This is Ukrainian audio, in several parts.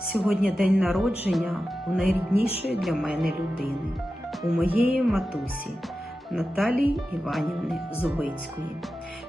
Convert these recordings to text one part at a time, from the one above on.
Сьогодні день народження у найріднішої для мене людини, у моєї матусі Наталії Іванівни Зубицької,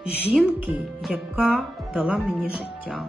жінки, яка дала мені життя,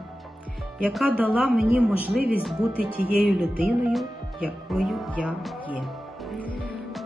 яка дала мені можливість бути тією людиною, якою я є.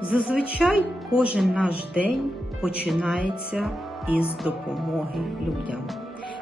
Зазвичай кожен наш день починається із допомоги людям.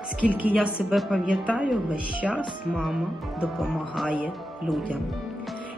Скільки я себе пам'ятаю, весь час мама допомагає людям.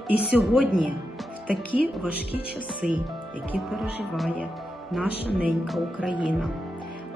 І сьогодні, в такі важкі часи, які переживає наша ненька Україна,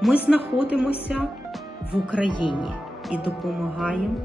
ми знаходимося в Україні і допомагаємо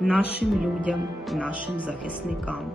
нашим людям, нашим захисникам.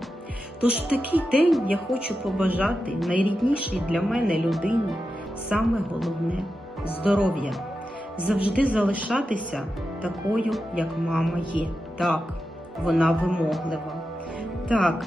Тож в такий день я хочу побажати найріднішій для мене людині саме головне здоров'я завжди залишатися такою, як мама є. Так, вона вимоглива. Так,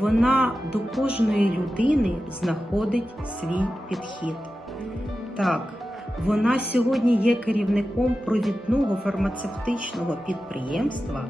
вона до кожної людини знаходить свій підхід. Так, вона сьогодні є керівником провідного фармацевтичного підприємства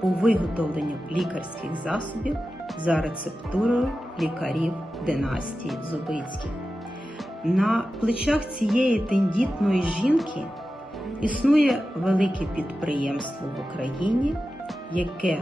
по виготовленню лікарських засобів за рецептурою лікарів династії Зубицьких. На плечах цієї тендітної жінки існує велике підприємство в Україні, яке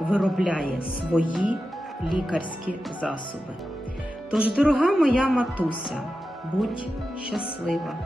виробляє свої лікарські засоби. Тож, дорога моя матуся, будь щаслива,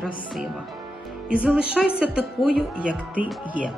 красива і залишайся такою, як ти є.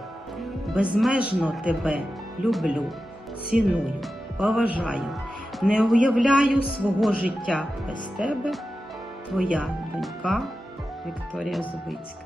Безмежно тебе люблю, ціную, поважаю, не уявляю свого життя без тебе, твоя донька Вікторія Зубицька.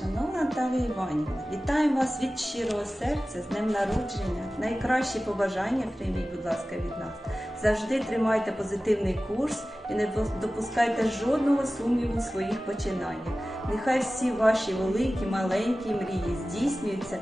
Шановна Наталія Іванівна, вітаю вас від щирого серця з днем народження. Найкращі побажання прийміть, будь ласка, від нас. Завжди тримайте позитивний курс і не допускайте жодного сумніву в своїх починаннях. Нехай всі ваші великі, маленькі мрії здійснюються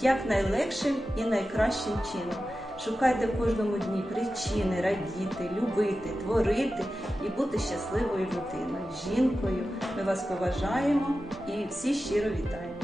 якнайлегшим і найкращим чином. Шукайте в кожному дні причини радіти, любити, творити і бути щасливою людиною, жінкою. Ми вас поважаємо і всі щиро вітаємо.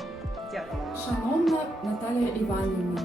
Дякую. Шановна Наталія Іванівна,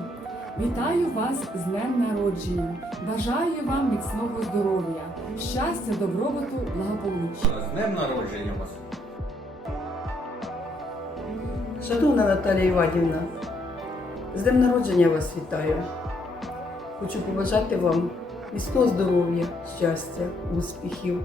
вітаю вас з днем народження. Бажаю вам міцного здоров'я, щастя, добробуту, благополуччя. З днем народження вас! Шановна Наталія Іванівна, з днем народження вас вітаю. Хочу побажати вам міцного здоров'я, щастя, успіхів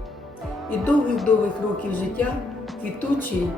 і довгих-довгих років життя в квітучій,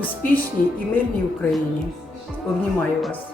успішній і мирній Україні. Обнімаю вас.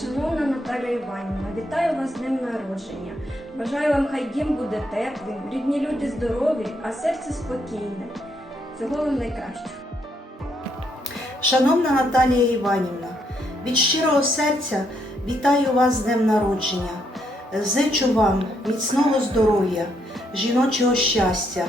Шановна Наталія Іванівна, вітаю вас з днем народження. Бажаю вам, хай дім буде теплим, рідні люди здорові, а серце спокійне. Всього вам найкращого. Шановна Наталія Іванівна, від щирого серця вітаю вас з днем народження. Зичу вам міцного здоров'я, жіночого щастя,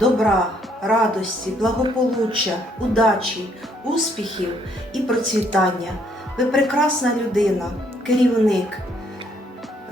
добра, радості, благополуччя, удачі, успіхів і процвітання. Ви прекрасна людина, керівник.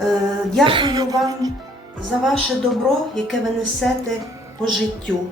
Е, Дякую вам за ваше добро, яке ви несете по життю.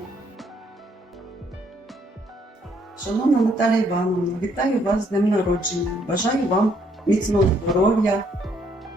Шановна Наталя Івановна, вітаю вас з днем народження. Бажаю вам міцного здоров'я,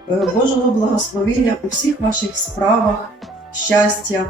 е, Божого благословення у всіх ваших справах, щастя,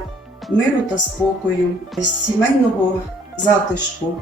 миру та спокою, сімейного затишку.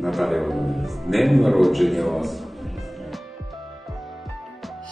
Наталя Івановна, з днем народження вас!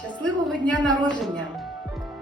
Щасливого дня народження,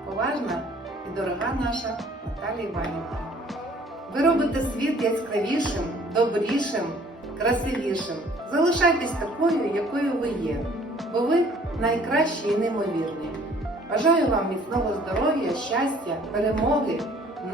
поважна і дорога наша Наталія Іванівна. Ви робите світ яскравішим, добрішим, красивішим. Залишайтесь такою, якою ви є, бо ви найкращі і неймовірні. Бажаю вам міцного здоров'я, щастя, перемоги,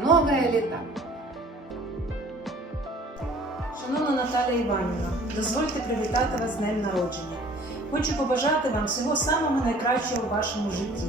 многое літа. Шановна Наталія Іванівна, дозвольте привітати вас з днем народження. Хочу побажати вам всього самого найкращого в вашому житті: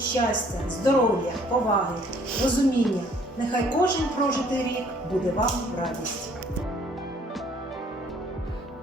щастя, здоров'я, поваги, розуміння. Нехай кожен прожитий рік буде вам радість.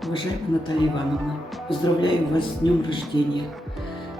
Уважаемая Наталья Ивановна, поздравляю вас с днем рождения.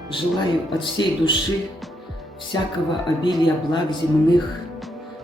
Желаю от всей души всякого обилия благ земных,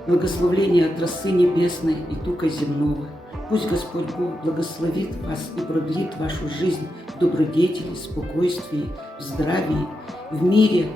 благословления от росы небесной и тука земного. Пусть Господь Бог благословит вас и продлит вашу жизнь в добродетели, спокойствии, в здравии, в мире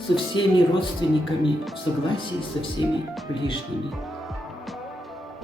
со всеми родственниками, в согласии со всеми ближними.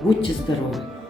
Будьте здоровы!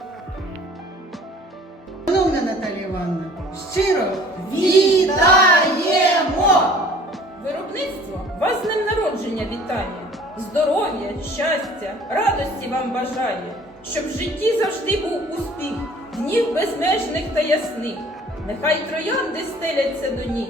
Івановна, щиро вітаємо! Виробництво вас з днем народження вітає, здоров'я, щастя, радості вам бажає, щоб в житті завжди був успіх, днів безмежних та ясних. Нехай троянди стеляться до ніг,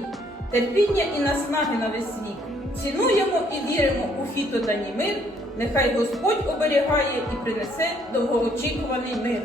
терпіння і наснаги на весь вік. Цінуємо і віримо у фітодані мир. Нехай Господь оберігає і принесе довгоочікуваний мир.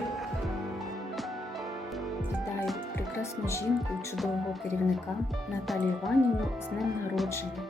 Прекрасну жінку і чудового керівника Наталію Іванівну з днем народження.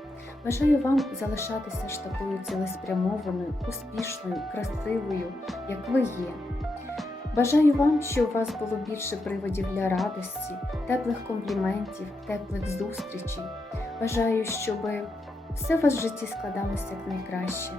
Бажаю вам залишатися ж такою цілеспрямованою, успішною, красивою, як ви є. Бажаю вам, щоб у вас було більше приводів для радості, теплих компліментів, теплих зустрічей. Бажаю, щоб все у вас в житті складалося як найкраще.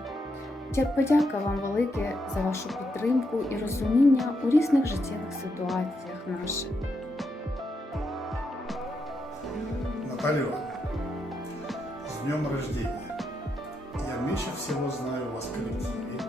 Дя- Подяка вам велике за вашу підтримку і розуміння у різних життєвих ситуаціях наших. Наталья Ивановна, с днем рождения. Я меньше всего знаю вас в коллективе,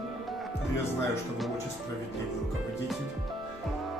но я знаю, что вы очень справедливый руководитель,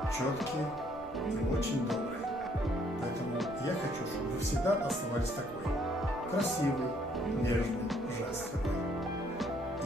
четкий и очень добрый. Поэтому я хочу, чтобы вы всегда оставались такой красивый, нежный, женственный.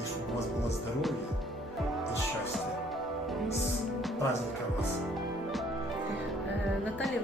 И чтобы у вас было здоровье и счастье. С праздником вас! Е, Наталія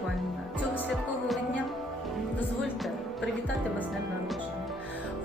привітати вас з днем народження.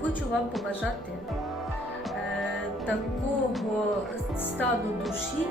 Хочу вам побажати е, такого стану душі,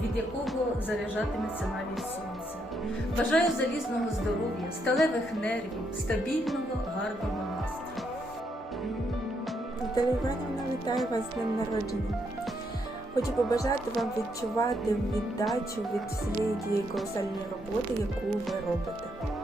від якого заряджатиметься навіть сонце. Бажаю залізного здоров'я, сталевих нервів, стабільного, гарного настрою. Наталя Іванівна, вітаю вас з днем народження. Хочу побажати вам відчувати віддачу від всієї тієї колосальної роботи, яку ви робите.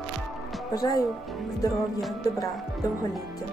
Бажаю здоров'я, добра, довголіття.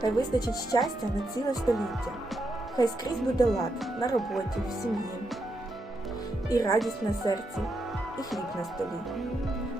Хай вистачить щастя на ціле століття. Хай скрізь буде лад на роботі, в сім'ї. І радість на серці, і хліб на столі.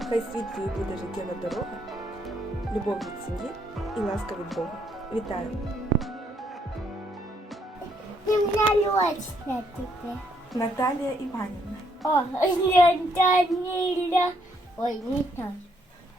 Хай світлою буде життєва дорога, любов від сім'ї і ласка від Бога. Вітаю! Наталія Іванівна. О, Натаніля. Ой, не так.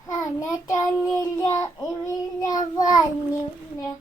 А, Натаніля Івіна Ванівна.